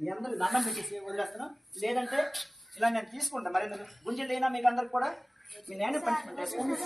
మీ అందరికీ దండం పెట్టేసి వదిలేస్తాను లేదంటే ఇలా నేను తీసుకుంటాను మరి ఎందుకు? గుంజలు లేనా మీకు అందరికి కూడా మీ నేను పనిష్మెంట్ వేసుకోండి